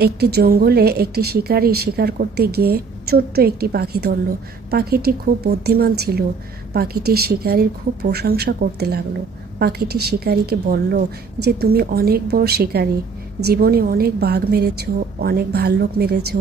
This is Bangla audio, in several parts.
একটি জঙ্গলে একটি শিকারী শিকার করতে গিয়ে ছোট্ট একটি পাখি ধরল। পাখিটি খুব বুদ্ধিমান ছিল। পাখিটি শিকারীর খুব প্রশংসা করতে লাগল। পাখিটি শিকারীকে বলল যে, তুমি অনেক বড় শিকারী। জীবনে অনেক বাঘ মেরেছ, অনেক ভাল্লুক মেরেছ।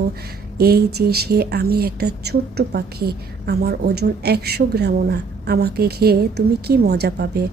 এই যে সে আমি একটা ছোট্ট পাখি, আমার ওজন একশো গ্রামও না। আমাকে খেয়ে তুমি কি মজা পাবে?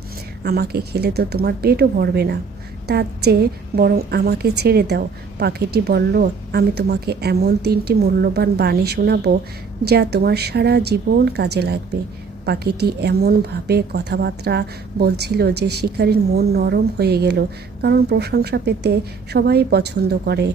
আমাকে খেলে তো তোমার পেটও ভরবে না। তার চেয়ে বরং আমাকে ছেড়ে দাও। পাখিটি বলল, আমি তোমাকে এমন তিনটি মূল্যবান বাণী শোনাবো যা তোমার সারা জীবন কাজে লাগবে। পাখিটি এমনভাবে কথাবার্তা বলছিল যে শিকারীর মন নরম হয়ে গেল, কারণ প্রশংসা পেতে সবাই পছন্দ করে।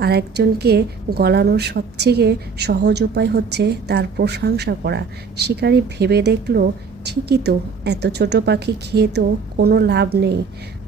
আর একজনকে গলানোর সবথেকে সহজ উপায় হচ্ছে তার প্রশংসা করা। শিকারী ভেবে দেখল ঠিকই তো, এত ছোট পাখি খেয়ে তো কোনো লাভ নেই।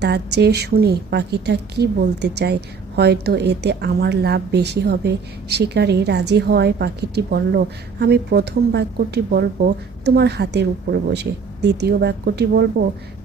তার চেয়ে শুনি পাখিটা কি বলতে চায়, হয়তো এতে আমার লাভ বেশি হবে। শিকারী রাজি হওয়ায় পাখিটি বলল, আমি প্রথম বাক্যটি বলব তোমার হাতের উপর বসে, দ্বিতীয় বাক্যটি বলব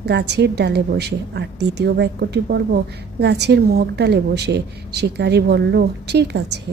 গাছের ডালে বসে, আর তৃতীয় বাক্যটি বলব গাছের মগ ডালে বসে। শিকারী বলল, ঠিক আছে।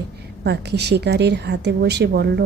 পাখি শিকারীর হাতে বসে বলল,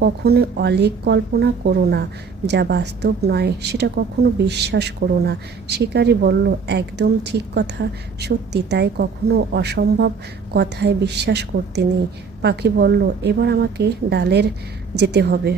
কখনো অলিক কল্পনা করো না, যা বাস্তব নয়, সেটা কখনো বিশ্বাস করো না। শিকারী বলল, একদম ঠিক কথা, সত্যি তাই কখনো অসম্ভব কথায় বিশ্বাস করতে নেই। পাখি বলল, এবার আমাকে ডালের যেতে হবে।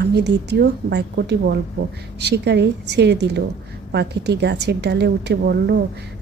আমি দ্বিতীয় বাক্যটি বলব। শিকারী ছেড়ে দিল। পাখিটি গাছের ডালে উঠে বলল,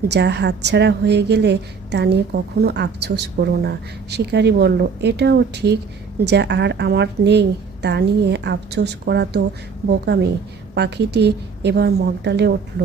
যা হাতছাড়া হয়ে গেলে তা নিয়ে কখনো আফসোস করো না। শিকারী বলল, এটাও ঠিক যা আর আমার নেই, তা নিয়ে আফসোস করা তো বোকামি। পাখিটি এবার মগডালে উঠল।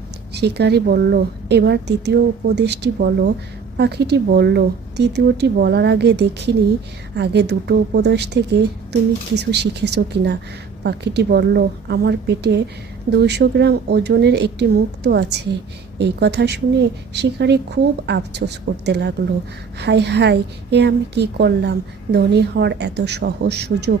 শিকারী বলল, এবার তৃতীয় উপদেশটি বলো পাখিটি বলল, তৃতীয়টি বলার আগে দেখিনি, আগে দুটো উপদেশ থেকে তুমি কিছু শিখেছো কিনা? পাখিটি বলল, আমার পেটে দুইশো গ্রাম ওজনের একটি মুক্ত আছে। এই কথা শুনে শিকারী খুব আফসোস করতে লাগল। হাই হাই এ আমি কি করলাম? ধনী হওয়ার এত সহজ সুযোগ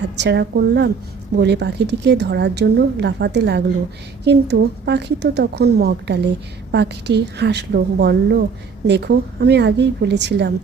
হাতছাড়া করলাম বলে পাখিটিকে ধরার জন্য লাফাতে লাগল। কিন্তু পাখি তো তখন মগ ডালে পাখিটি হাসলো, বলল, দেখো, আমি আগেই বলেছিলাম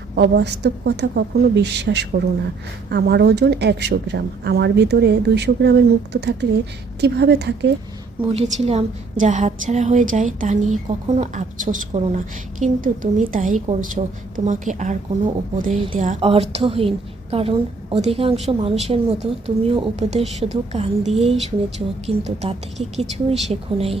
অবাস্তব কথা কখনো বিশ্বাস করো না। আমার ওজন একশো গ্রাম। আমার ভিতরে দুইশো গ্রামের মুক্ত থাকলে কীভাবে থাকে? বলেছিলাম, যা হাতছাড়া হয়ে যায় তা নিয়ে কখনো আফসোস করো না। কিন্তু তুমি তাই করছ। তোমাকে আর কোনো উপদেশ দেওয়া অর্থহীন। কারণ অধিকাংশ মানুষের মতো তুমিও উপদেশ শুধু কান দিয়েই শুনেছ, কিন্তু তা থেকে কিছুই শেখো নাই।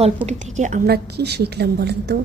গল্পটি থেকে আমরা কি শিখলাম বলেন তো?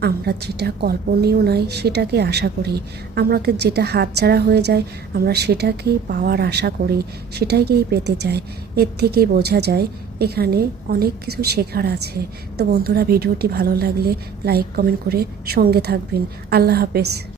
আমরা যেটা কল্পনীয় নয়, সেটাকে আশা করি। আমাকে যেটা হাতছাড়া হয়ে যায়, আমরা সেটাকেই পাওয়ার আশা করি, সেটাকেই পেতে চাই। এর থেকেই বোঝা যায়, এখানে অনেক কিছু শেখার আছে। তো বন্ধুরা, ভিডিওটি ভালো লাগলে লাইক, কমেন্ট করে সঙ্গে থাকবেন। আল্লাহ হাফেজ।